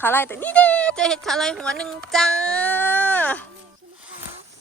ขาลายแต่นี่เด้เจอเห็ดขาลายหัวหนึ่งจ้า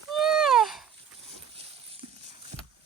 เย้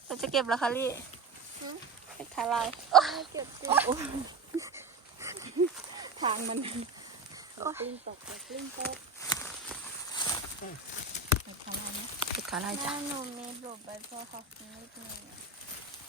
เราจะเก็บแล้วค่ะลี่เห็ดขาลายโอ๊ยเก็บสิทางมันกลิ้งตกกลิ้งตกเห็ดขาลายนะเห็ดขาลายจ้ะถ้าหนูมีหลบไปพอเขานิดนึงอะ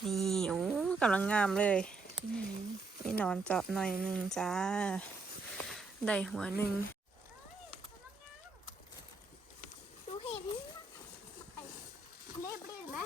นี่โอ้กำลังงามเลย มีหนอนเจาะหน่อยหนึ่งจ้า ได้หัวหนึ่งดูเห็นเล็บเล็บไหม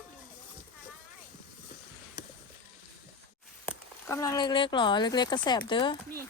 กำลังเล็กๆหรอ เล็กๆก็แสบเด้อ นี่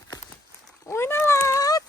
อุ้ยน่ารัก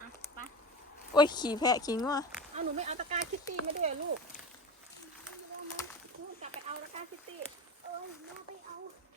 อะไปโอ้ย ขี่แพะขี่งัวเอาหนูไม่เอาตะกร้าคิตตี้มาด้วยเหรอลูกลูกกลับไปเอาตะกร้าคิตตี้ เออแม่ไปเอา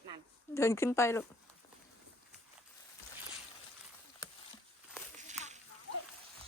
นั่น เดินขึ้นไปลูก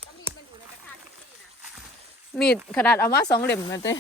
ก็มีมันอยู่ในตะกร้าคิตตี้นะ มีดขนาดเอามาสองเหล่มนะเต้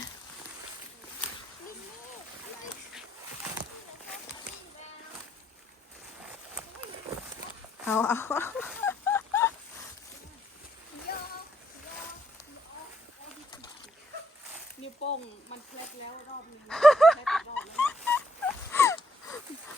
เอาเอานิ้วโป้งมันเคล็ดแล้วรอบนึงเคล็ดอีกรอบนึง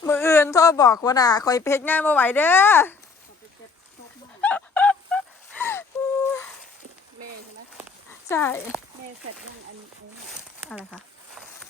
มืออื่นโทรบอกว่าน่ะคอยเพชง่ายมาไหวเด้อ เอาไปเคล็ดชกมากแม่ใช่ไหม ใช่แม่เสร็จยังอันนี้เอ้ยอะไรคะ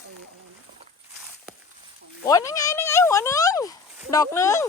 เอออะไรนะโอ้ยนี่ไงนี่ไงหัวหนึ่งดอกหนึ่ง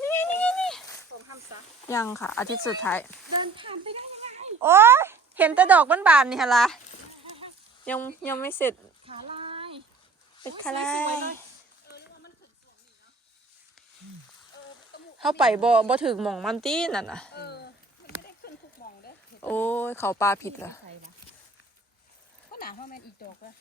นี่ไงนี่ไงนี่ส่งทำซะยังค่ะ อาทิตย์สุดท้าย เดินทางไปได้ยังไงโอ้ยเห็นแต่ดอกบานๆนี่ฮะละยังยังไม่เสร็จขาลายเป็นคาราสวยยๆเลยเออรู้ว่ามันถึงสวงนี่เนาะเออตะมุเข้าไปบ่บ่ถึงหม่องมันตี้นั่นน่ะเออ โอ้ยเขาปลาผิดเหรอใครวะก็หนาเพราะมันอีกดอกละ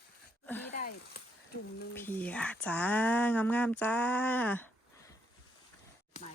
นี่ได้จุ่มหนึงเพียจ้างามงามๆจ้าไหม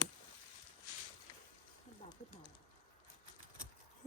มันบอกพูดหน่อย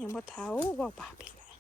ยังบ่เท้าบ่ปลาผิดเลย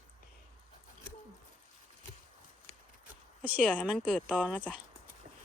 ก็เชื่อให้มันเกิดตอนแล้วจ้ะ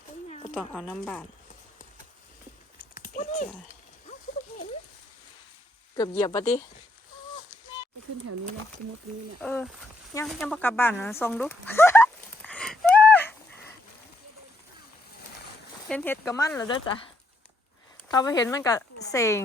สวยงามก็ต้องเอาน้ำบานปิดจ้ะเกือบเหยียบปะดิไป ขึ้นแถวนี้นะสมมตินี้เนี่ยเออ ยังยังบ่กลับบ้านนะส่องดู เห็นเห็ดกับมันเหรอเด้อจ้ะถ้าไปเห็นมันก็เซ็ง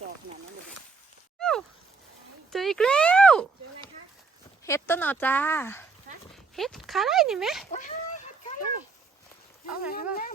จอกขนาดนั้นเลยเจออีกแล้วเจออะไรคะเห็ดต้นหนอจ้าฮะ เห็ดขาไล่นี่ไหมว้ายเห็ดกันเลยเอาไหนงามบ้างงาม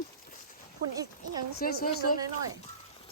คุณอีกอีกอย่างสวยสวยสวยน้อย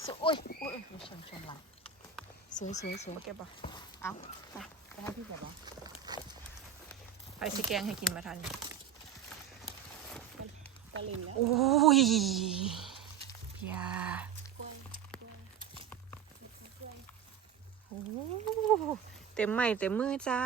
สวยโอ้ยโอ้ยโอ้ยชนชนหลังสวยสวยสวยๆเก็บป่ะเอาไปไปให้พี่แบบว่าไปสิแกงให้กินมาทันตะลิงแล้วโอ้ยเพียกล้วยกล้วยกล้วยโอ้เต็มไม้เต็มมือจ้า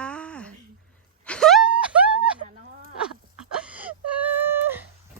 เต็มขนาดเนาะ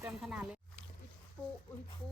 เต็มขนาดเลย ปู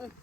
อุ้ยปู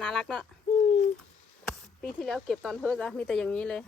น่ารักเนอะปีที่แล้วเก็บตอนเพิ่งอะมีแต่อย่างนี้เลย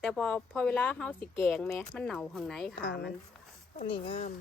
แต่พอพอเวลาเฮาสิแกงแม่มันเหนาข้างในขามัน อันนี้งาม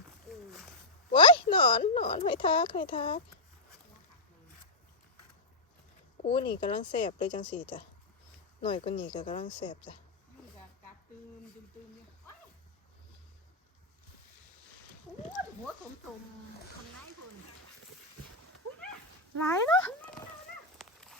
ว้ายหนอนหนอนหอยทากหอยทากอู้นี่กำลังแสบเลยจังสีจ้ะหน่อยกว่านี้ก็กำลังแสบจ้ะนี่ก็กัด ตืมตืมตืมเนี่ยหัวถมถมข้างในคุณหลายเนาะ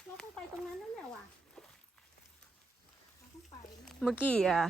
เราต้องไปตรงนั้นแล้วแหละว่ะเราต้องไปเมื่อกี้อะ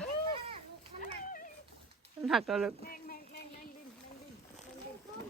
มันหักตัวลึกแมงแมงแมงแมงดินแมงดินแมงดิน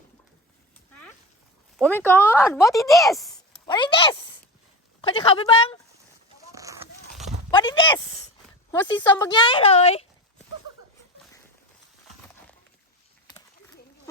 ฮะโอ้ my god what is this what is this เขาจะเข้าไปเบ้าง what is this หัวสีสมบักใหญ่เลย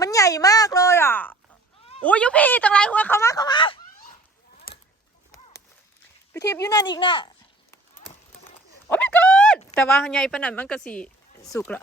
มันใหญ่มากเลยอะโอ้ยยุพี่ต่างไรหัวเข้ามาเข้ามาไปเทียบยู่นั่นอีกนะโอ้ my god แต่ว่าใหญ่ปนนั้นมันก็สีสุกละ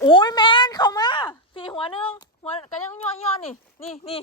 โอ้ยแมนเข้ามาพี่หัวนึงหัวก็ยังย้อนย้อนๆนี่นี่นี่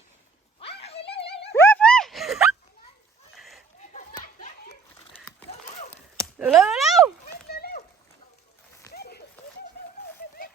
เร็วเร็วเร็ว เร็วเร็วเร็ว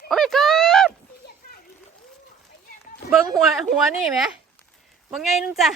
โอ้ my god เบิ้งหัวหัวนี่ไหมเบิ้งไงนึงจ้ะ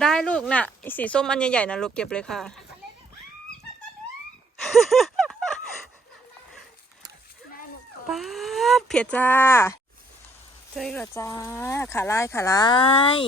ได้ลูกน่ะไอสีส้มอันใหญ่ๆนะลูกเก็บเลยค่ะป๊าบเพียจ้าเจออีกแล้วจ้าขาลายขาลาย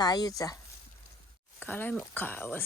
ลายอยู่จ้ะขาลายหมกขาวอะ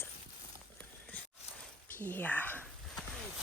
เพีย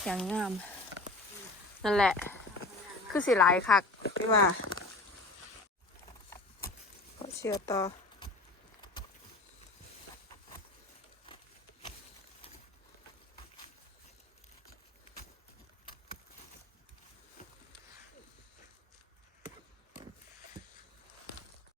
ยังงาม นั่นแหละ คือสีลายคักพี่ว่าขอเชื่อต่อ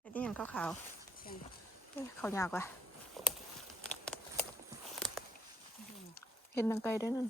ไอ้นี่ยังขาวขาวๆเฮ้ยเขาวยากว่ะเห็นนางไกลด้วยนั่น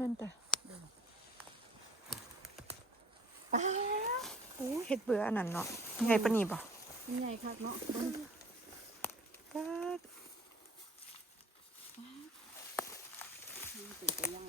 นั่นแต่ ป้าโอ้เห็ดเบื่ออันนั้นเนาะไงปะนี่บ่ใหญ่คักเนาะป้าด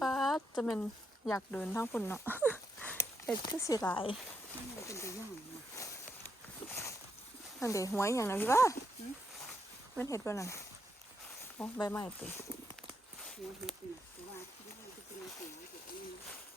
ป้าดจะเป็นอยากเดินทั้งคนเนาะเห็ดคือสีหลายนั่นเดี๋ยวหัวอหย่างนะพี่ว่ามันเห็ดว่านั่นโอ้ใบไม้ติ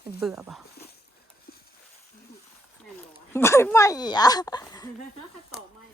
เห็ดเบื่อป่ะ ใบไม้อีกอะต่อไม้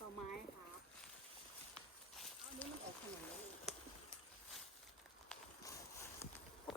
ต่อไม้ครับ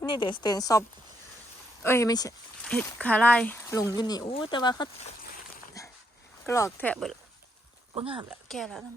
นี่เดี๋ยวสเตนซอบเอ้ยไม่ใช่เห็ดคาไลลงอยู่นี่อู้แต่ว่าเขากรอกแทะเบิดบ่งามแล้วแก่แล้วนั่น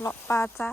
เลาะปลาจ้า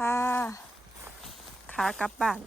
ขากลับบ้าน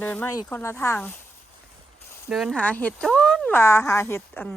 เดินมาอีกคนละทาง เดินหาเห็ดจนว่าหาเห็ดอัน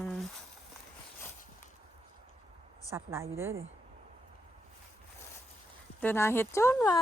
สัตว์หลายอยู่เด้อดิเดินหาเห็ดจนว่า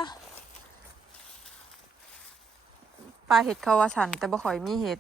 ปลาเห็ดเขาว่าฉัน แต่บ่ค่อยมีเห็ด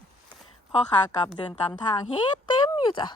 พ่อขากลับเดินตามทางเห็ดเต็มอยู่จ้ะ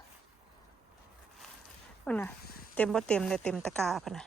เพิ่นน่ะเต็มบ่เต็มเลยเต็มตะกร้าพะนะ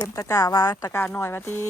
ต็มตะกร้าว่าตะกร้าน้อยว่าดี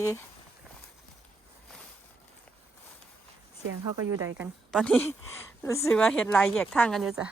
เสียงเขาก็อยู่ใดกัน ตอนนี้รู้สึกว่าเห็ดลายแยกทางกันอยู่จ้ะ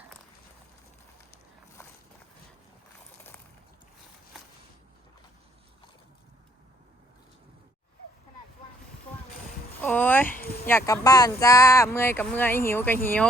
โอ้ยอยากกลับบ้านจ้า เมื่อยกับเมื่อยหิวกับหิว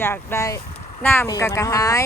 อยากได้น้ำกับกระหาย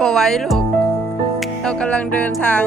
เวียบเอาไว้ลูก เรากำลังเดินทาง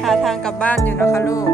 หาทางกลับบ้านอยู่นะคะลูก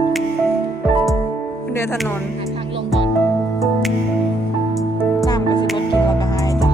เดินถนนหาทางลงก่อนน้ำก็สิบกินแล้วก็หายจ้ะ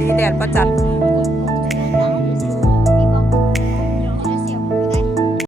ดีแดดประจัด